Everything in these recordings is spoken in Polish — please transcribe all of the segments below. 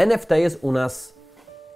NFT jest u nas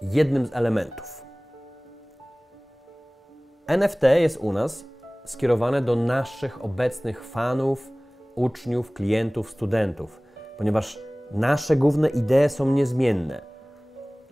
jednym z elementów. NFT jest u nas skierowane do naszych obecnych fanów, uczniów, klientów, studentów, ponieważ nasze główne idee są niezmienne.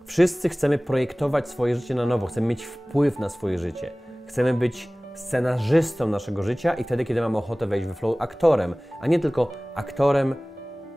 Wszyscy chcemy projektować swoje życie na nowo, chcemy mieć wpływ na swoje życie, chcemy być scenarzystą naszego życia i wtedy, kiedy mamy ochotę wejść we flow, aktorem, a nie tylko aktorem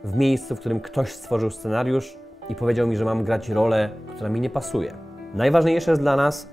w miejscu, w którym ktoś stworzył scenariusz i powiedział mi, że mam grać rolę, która mi nie pasuje. Najważniejsze jest dla nas,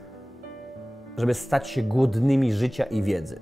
żeby stać się głodnymi życia i wiedzy.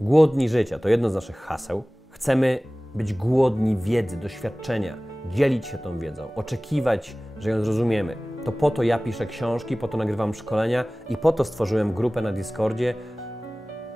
Głodni życia to jedno z naszych haseł. Chcemy być głodni wiedzy, doświadczenia, dzielić się tą wiedzą, oczekiwać, że ją zrozumiemy. To po to ja piszę książki, po to nagrywam szkolenia i po to stworzyłem grupę na Discordzie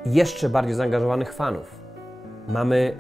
jeszcze bardziej zaangażowanych fanów. Mamy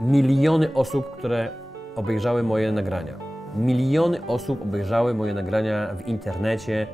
miliony osób, które obejrzały moje nagrania. Miliony osób obejrzały moje nagrania w internecie.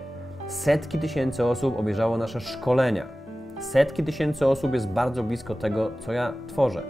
Setki tysięcy osób obejrzało nasze szkolenia. Setki tysięcy osób jest bardzo blisko tego, co ja tworzę.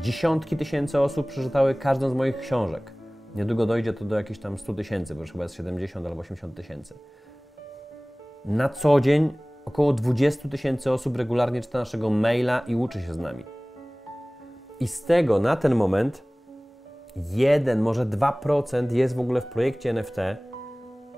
Dziesiątki tysięcy osób przeczytały każdą z moich książek. Niedługo dojdzie to do jakichś tam 100 tysięcy, bo już chyba jest 70 albo 80 tysięcy. Na co dzień około 20 tysięcy osób regularnie czyta naszego maila i uczy się z nami. I z tego na ten moment 1, może 2% jest w ogóle w projekcie NFT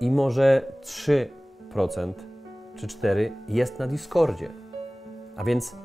i może 3% czy 4% jest na Discordzie. A więc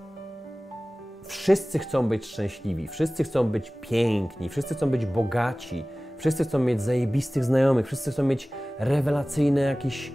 wszyscy chcą być szczęśliwi, wszyscy chcą być piękni, wszyscy chcą być bogaci, wszyscy chcą mieć zajebistych znajomych, wszyscy chcą mieć rewelacyjne jakieś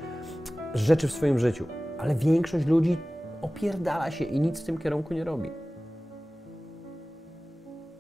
rzeczy w swoim życiu. Ale większość ludzi opierdala się i nic w tym kierunku nie robi.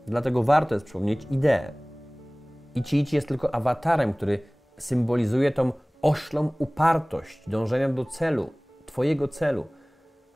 Dlatego warto jest przypomnieć ideę. Ichi jest tylko awatarem, który symbolizuje tą oślą upartość dążenia do celu, Twojego celu.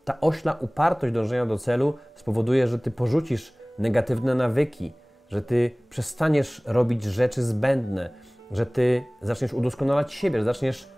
Ta ośla upartość dążenia do celu spowoduje, że Ty porzucisz negatywne nawyki, że Ty przestaniesz robić rzeczy zbędne, że Ty zaczniesz udoskonalać siebie, że zaczniesz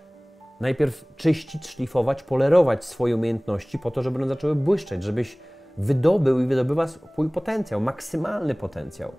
najpierw czyścić, szlifować, polerować swoje umiejętności po to, żeby one zaczęły błyszczeć, żebyś wydobył i wydobywa swój potencjał, maksymalny potencjał.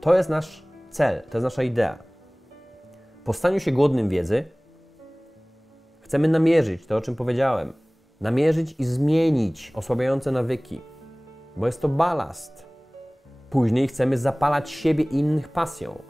To jest nasz cel, to jest nasza idea. Po staniu się głodnym wiedzy chcemy namierzyć to, o czym powiedziałem. Namierzyć i zmienić osłabiające nawyki, bo jest to balast. Później chcemy zapalać siebie i innych pasją,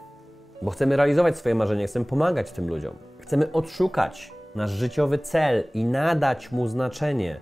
bo chcemy realizować swoje marzenia, chcemy pomagać tym ludziom. Chcemy odszukać nasz życiowy cel i nadać mu znaczenie,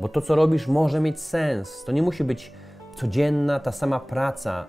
bo to, co robisz, może mieć sens. To nie musi być codzienna, ta sama praca,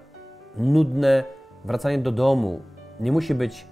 nudne wracanie do domu. Nie musi być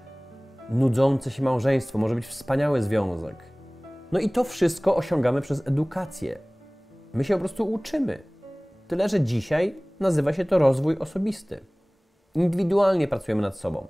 nudzące się małżeństwo, może być wspaniały związek. No i to wszystko osiągamy przez edukację. My się po prostu uczymy. Tyle, że dzisiaj nazywa się to rozwój osobisty. Indywidualnie pracujemy nad sobą.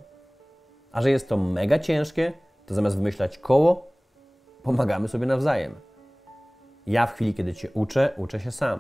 A że jest to mega ciężkie, to zamiast wymyślać koło, pomagamy sobie nawzajem. Ja w chwili, kiedy Cię uczę, uczę się sam.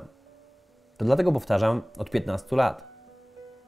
To dlatego powtarzam od 15 lat.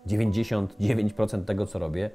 99% tego, co robię,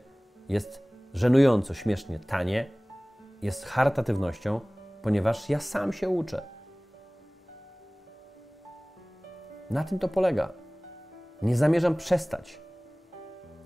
jest żenująco śmiesznie tanie, jest charytatywnością, ponieważ ja sam się uczę. Na tym to polega. Nie zamierzam przestać.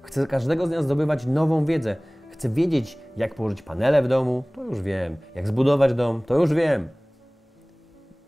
Chcę każdego dnia zdobywać nową wiedzę. Chcę wiedzieć, jak położyć panele w domu, to już wiem. Jak zbudować dom, to już wiem.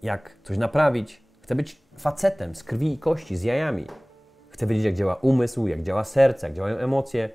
Jak coś naprawić. Chcę być facetem z krwi i kości, z jajami. Chcę wiedzieć, jak działa umysł, jak działa serce, jak działają emocje.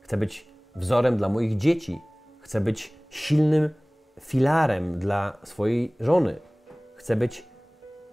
Chcę być wzorem dla moich dzieci. Chcę być silnym filarem dla swojej żony. Chcę być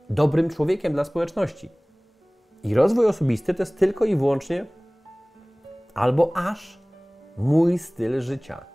dobrym człowiekiem dla społeczności. I rozwój osobisty to jest tylko i wyłącznie albo aż mój styl życia.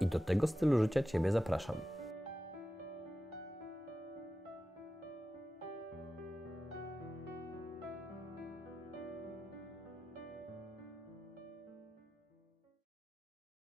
I do tego stylu życia Ciebie zapraszam.